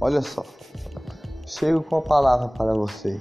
Olha só. Chego com a palavra para você.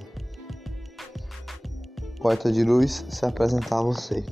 Poeta de luz se apresentar a você.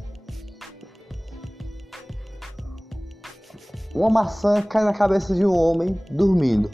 Uma maçã cai na cabeça de um homem dormindo.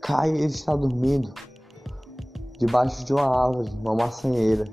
Cai, ele está dormindo debaixo de uma árvore, uma maçanheira.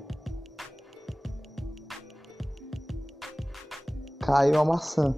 Cai uma maçã,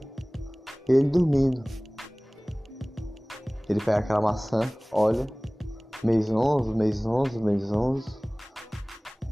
ele dormindo. Ele pega aquela maçã, olha, mês 11, mês 11, mês 11.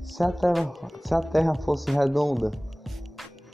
Se a terra, se a terra fosse redonda,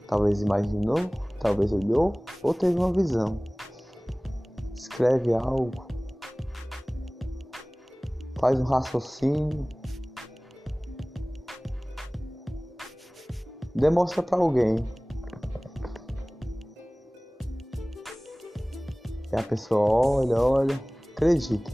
talvez imaginou, talvez olhou ou teve uma visão. Escreve algo, faz um raciocínio, demonstra para alguém. E a pessoa olha, olha, acredita.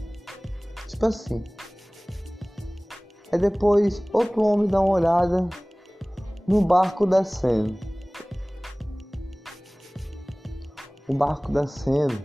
Tipo assim. Aí depois outro homem dá uma olhada no barco descendo. O barco descendo.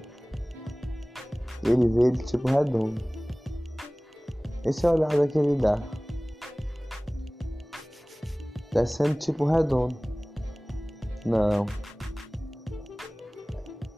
Ele vê ele tipo redondo. Esse é o olhada que ele dá. Descendo tipo redondo. Não.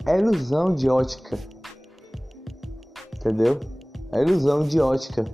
É ilusão de ótica. Entendeu? É ilusão de ótica.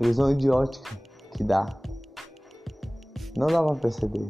Ilusão de ótica que dá. Não dá pra perceber.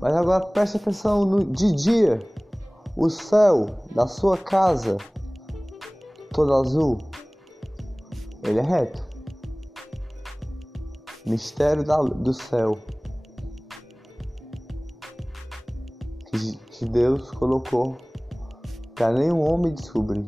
Mas agora preste atenção no, de dia. O céu da sua casa, todo azul, ele é reto. Mistério da, do céu. Que, Deus colocou para nenhum homem descobrir.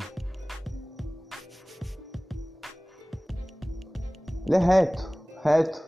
Ele é reto, reto.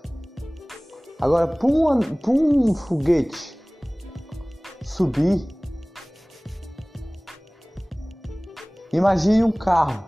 Agora, para um, um foguete subir, imagine um carro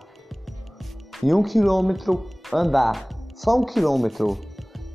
em um quilômetro andar, só um quilômetro.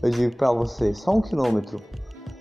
Eu digo para você, só um quilômetro.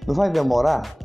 Não vai demorar?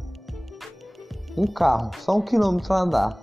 Um carro, só um quilômetro andar.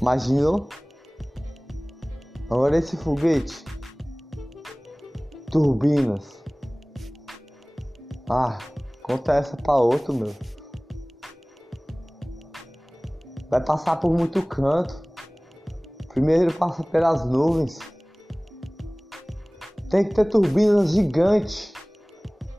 Imaginou? Agora esse foguete, turbinas. Ah, conta essa para outro, meu. Vai passar por muito canto. Primeiro passa pelas nuvens. Tem que ter turbinas gigantes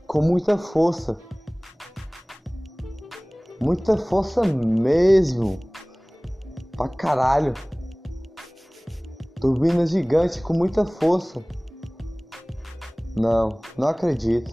com muita força. Muita força mesmo. Pra caralho. Turbina gigante com muita força. Não, não acredito.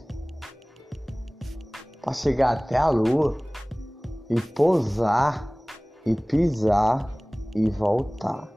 Para chegar até a lua e pousar e pisar e voltar.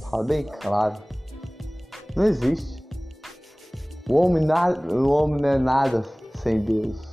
Fala bem claro. Não existe. O homem, nada, o homem não é nada sem Deus.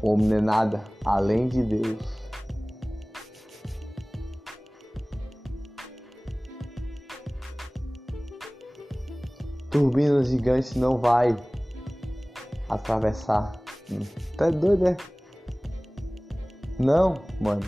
O homem não é nada além de Deus. turbina gigante não vai atravessar. Tá doido, é? Não, mano.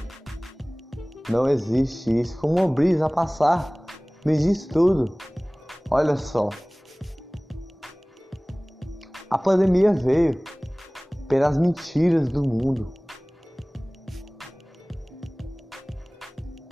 Não existe isso. Como uma brisa a passar. Me diz tudo. Olha só. A pandemia veio pelas mentiras do mundo.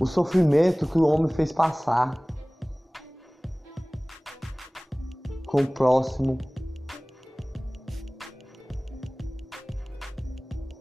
O sofrimento que o homem fez passar. com o próximo,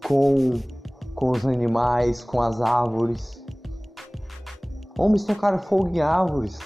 com, com os animais, com as árvores. Homens tocaram fogo em árvores.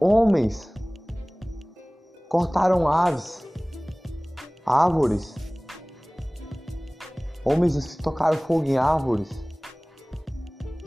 Homens cortaram aves, árvores. Homens tocaram fogo em árvores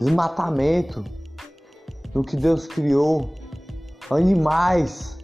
desmatamento do que Deus criou, animais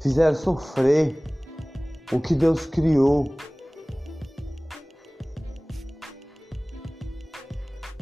fizeram sofrer o que Deus criou.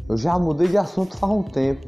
Eu já mudei de assunto faz um tempo.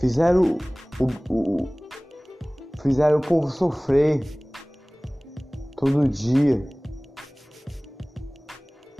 Fizeram o, o, fizeram o povo sofrer todo dia.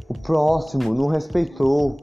O próximo não respeitou.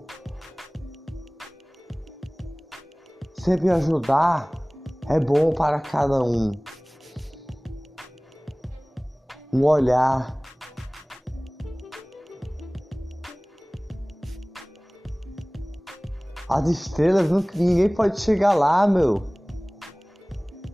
Sempre ajudar é bom para cada um. Um olhar. As estrelas, ninguém pode chegar lá, meu.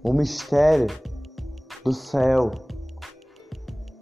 O mistério do céu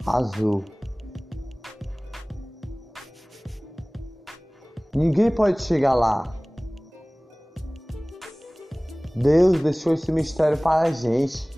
azul. Ninguém pode chegar lá. Deus deixou esse mistério para a gente.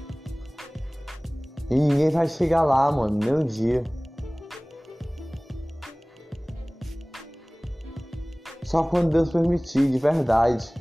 E ninguém vai chegar lá, mano, nem um dia. Só quando Deus permitir, de verdade.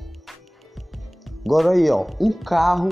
Agora aí, ó, um carro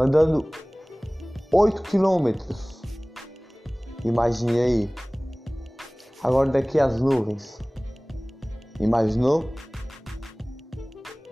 andando 8 quilômetros. Imagine aí. Agora daqui as nuvens. Imaginou?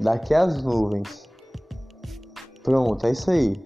Daqui as nuvens. Pronto, é isso aí.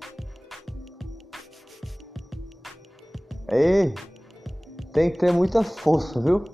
E tem que ter muita força, viu?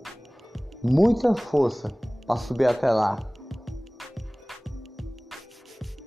Muita força para subir até lá.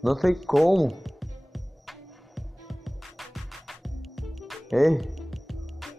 Não tem como. Ei,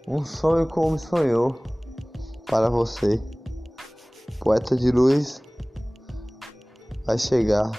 um sonho como sonhou para você. Poeta de luz vai chegar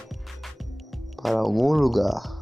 para algum lugar.